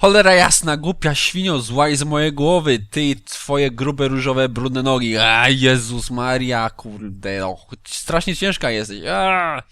Cholera jasna, głupia świnio, złaj z mojej głowy, ty i twoje grube, różowe, brudne nogi. A Jezus Maria, kurde, no, strasznie ciężka jesteś. A!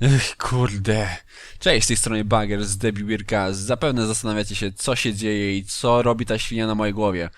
Ech, kurde. Cześć, z tej strony Bagger z Debiwirka. Zapewne zastanawiacie się, co się dzieje i co robi ta świnia na mojej głowie.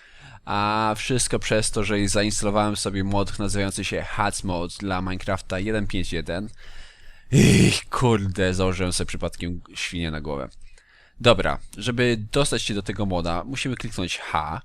A wszystko przez to, że zainstalowałem sobie mod nazywający się Hats Mode dla Minecrafta 1.5.1. Ich, kurde, założyłem sobie przypadkiem świnię na głowę. Dobra, żeby dostać się do tego moda, musimy kliknąć H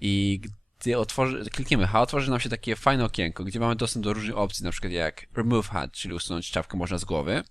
i gdy otworzy, klikniemy H, otworzy nam się takie fajne okienko, gdzie mamy dostęp do różnych opcji, na przykład jak Remove Hat, czyli usunąć czapkę można z głowy.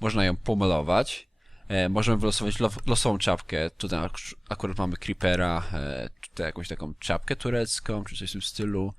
Można ją pomalować. E, możemy wylosować lo, losową czapkę. Tutaj ak akurat mamy Creepera, e, tutaj jakąś taką czapkę turecką, czy coś w tym stylu.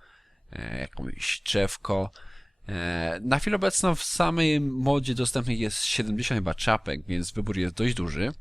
E, jakąś drzewko. E, Na chwilę obecną w samej modzie dostępnych jest 70 chyba czapek, więc wybór jest dość duży.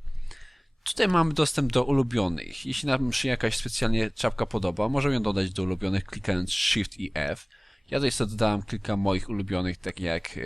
Tutaj mamy dostęp do ulubionych. Jeśli nam się jakaś specjalnie czapka podoba, możemy ją dodać do ulubionych klikając Shift i F. Ja tutaj sobie dodałem kilka moich ulubionych, takich jak e,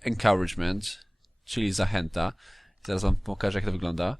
Encouragement, czyli zachęta. Zaraz wam pokażę jak to wygląda.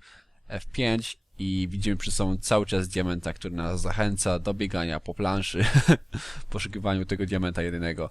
F5 i widzimy przed sobą cały czas diamenta, który nas zachęca do biegania po planszy, poszukiwaniu tego diamenta jedynego.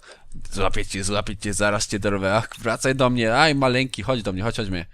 Złapię cię, złapię cię, zaraz cię dorwę, ach, wracaj do mnie, aj maleńki, chodź do mnie, chodź, chodź mnie.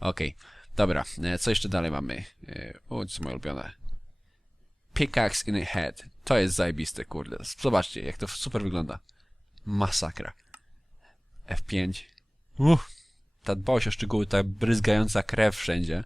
Okej, dobra, e, co jeszcze dalej mamy? E, O, co moje ulubione. Pickaxe in a head. To jest zajebiste, kurde. Zobaczcie, jak to super wygląda. Masakra. F5. Uff. Ta dbałość o szczegóły, ta bryzgająca krew wszędzie.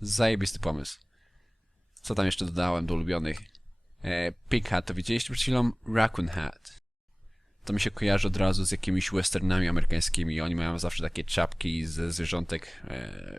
Zajebisty pomysł. Co tam jeszcze dodałem do ulubionych? E, Pig Hat, to widzieliście przed chwilą? Raccoon Hat. To mi się kojarzy od razu z jakimiś westernami amerykańskimi. Oni mają zawsze takie czapki ze zwierzątek. E,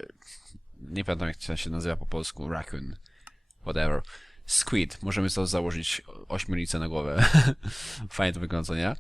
nie pamiętam jak to się nazywa po polsku. Raccoon. Whatever. Squid. Możemy sobie założyć ośmiornicę na głowę. Fajnie to wygląda, nie?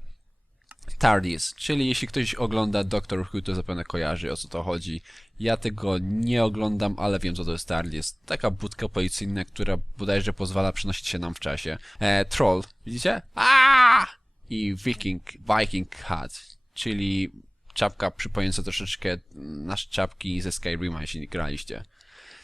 TARDIS, czyli jeśli ktoś ogląda Doctor Who, to zapewne kojarzy o co to chodzi. Ja tego nie oglądam, ale wiem co to jest TARDIS. Taka budka policyjna, która bodajże pozwala przenosić się nam w czasie. E, troll, widzicie? Aaaa! I Viking, Viking Hat, czyli czapka przypominająca troszeczkę nasze czapki ze Skyrima, jeśli graliście.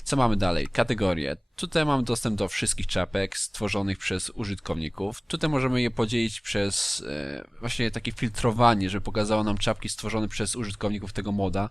Co mamy dalej? Kategorie. Tutaj mamy dostęp do wszystkich czapek stworzonych przez użytkowników. Tutaj możemy je podzielić przez e, właśnie takie filtrowanie, żeby pokazało nam czapki stworzone przez użytkowników tego moda,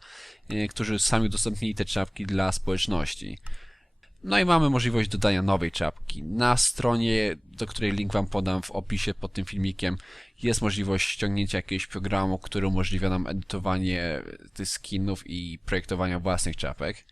e, którzy sami udostępnili te czapki dla społeczności. No i mamy możliwość dodania nowej czapki. Na stronie, do której link Wam podam w opisie pod tym filmikiem, jest możliwość ściągnięcia jakiegoś programu, który umożliwia nam edytowanie tych skinów i projektowania własnych czapek.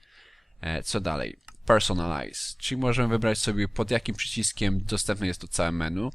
E, Co dalej? Personalize, czyli możemy wybrać sobie pod jakim przyciskiem dostępne jest to całe menu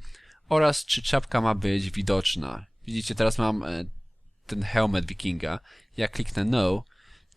oraz czy czapka ma być widoczna. Widzicie, teraz mam e, ten helmet wikinga. Jak kliknę no,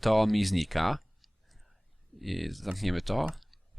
to mi znika. I zamkniemy to.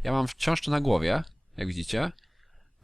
Ja mam wciąż to na głowie, jak widzicie,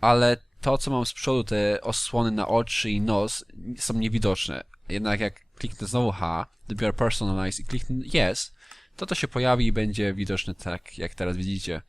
ale to, co mam z przodu, te osłony na oczy i nos, są niewidoczne. Jednak jak kliknę znowu H, dobiorę Personalize i kliknę Yes, to to się pojawi i będzie widoczne tak, jak teraz widzicie.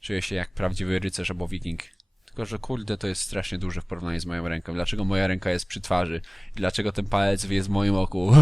Czuję się jak prawdziwy rycerz albo wiking. Tylko, że kurde, to jest strasznie duże w porównaniu z moją ręką. Dlaczego moja ręka jest przy twarzy? Dlaczego ten palec jest w moim oku?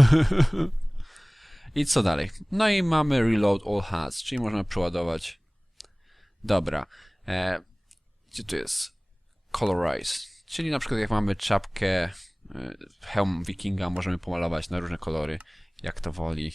I co dalej? No i mamy Reload All Hats, czyli można przeładować. Dobra. E, gdzie tu jest? Colorize. Czyli na przykład jak mamy czapkę, e, hełm wikinga, możemy pomalować na różne kolory, jak to woli.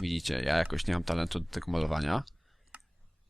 Widzicie, ja jakoś nie mam talentu do tego malowania.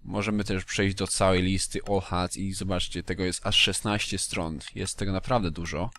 Możemy też przejść do całej listy All Hats i zobaczcie, tego jest aż 16 stron. Jest tego naprawdę dużo.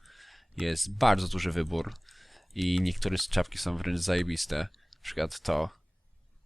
Jest bardzo duży wybór. I niektóre z czapki są wręcz zajebiste. Na przykład to.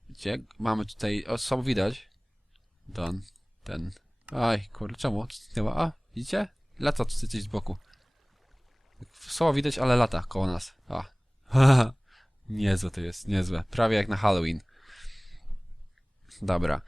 Widzicie? Mamy tutaj... O, słabo widać. Don. Ten. Aj, kurde, czemu? Ma. A, widzicie? Lata tutaj coś z boku. Słabo widać, ale lata koło nas. A. niezłe to jest, niezłe. Prawie jak na Halloween. Dobra.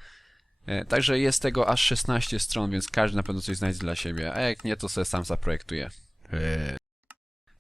E, Także jest tego aż 16 stron, więc każdy na pewno coś znajdzie dla siebie, a jak nie, to sobie sam zaprojektuje.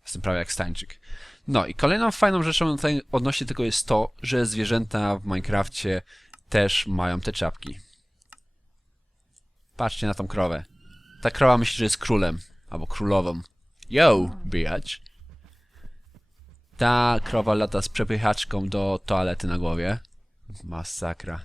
Jestem prawie jak Stańczyk. No i kolejną fajną rzeczą tutaj odnośnie tego jest to, że zwierzęta w Minecrafcie też mają te czapki. Patrzcie na tą krowę. Ta krowa myśli, że jest królem. Albo królową. Yo, bitch. Ta krowa lata z przepychaczką do toalety na głowie. Masakra.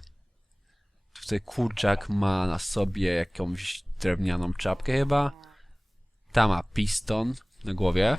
tutaj kurczak ma na sobie jakąś drewnianą czapkę chyba. Ta ma piston na głowie.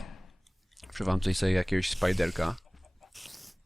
Przywam tutaj sobie jakiegoś spiderka.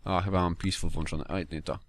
O, chyba mam peaceful włączone. Oj, nie to.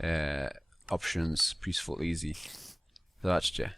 Eee, options, peaceful, easy. Zobaczcie.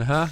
Aha.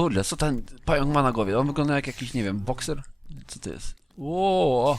Kurde, co ten pająk ma na głowie? On wygląda jak jakiś, nie wiem, bokser? Co to jest? Ło!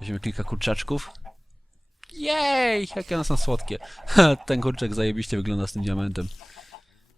Weźmiemy kilka kurczaczków. Jej! Jakie one są słodkie. Ten kurczak zajebiście wygląda z tym diamentem.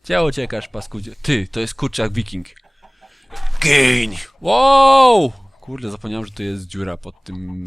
Gdzie uciekasz, paskudzie? Ty, to jest kurczak wiking. Gień! Wow! Kurde, zapomniałem, że tu jest dziura pod tym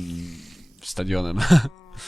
stadionem.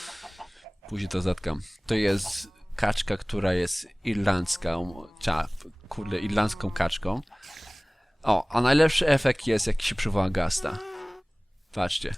Później to zatkam. To jest kaczka, która jest irlandzką, cza, kurde, irlandzką kaczką. O, a najlepszy efekt jest, jak się przywoła gasta. Patrzcie.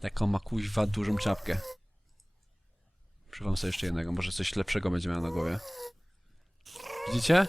Taką ma kuźwa dużą czapkę. Przywołam sobie jeszcze jednego, może coś lepszego będzie miał na głowie. Widzicie?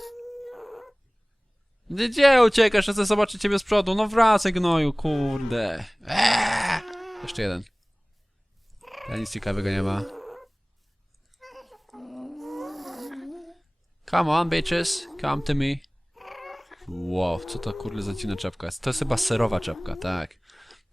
Gdzie uciekasz? Chcę zobaczyć ciebie z przodu. No wracaj, gnoju, kurde. Eee! Jeszcze jeden. Ja nic ciekawego nie ma. Come on, bitches. Come to me. Wow, co to kurde za dziwna czapka jest? To jest chyba serowa czapka, tak.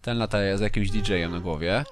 Ten lata z jakimś DJ-em na głowie.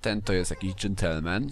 Ten to jest jakiś gentleman.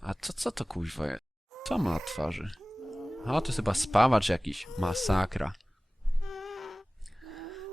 A co, co to kuźwa jest? Co ma na twarzy? A, to jest chyba spawacz jakiś. Masakra.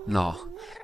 No.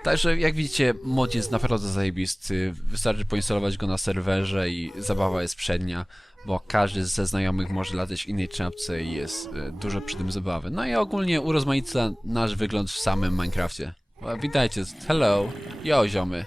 Także jak widzicie, mod jest naprawdę zajebisty. Wystarczy poinstalować go na serwerze i zabawa jest przednia, bo każdy ze znajomych może latać w innej czapce i jest e, dużo przy tym zabawy. No i ogólnie urozmaica nasz wygląd w samym Minecrafcie. Witajcie, hello, yo ziomy.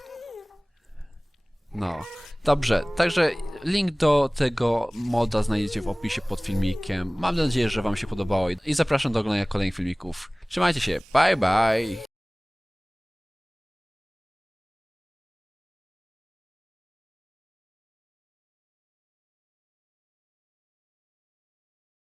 No, dobrze, także link do tego moda znajdziecie w opisie pod filmikiem. Mam nadzieję, że wam się podobało i zapraszam do oglądania kolejnych filmików. Trzymajcie się, bye bye!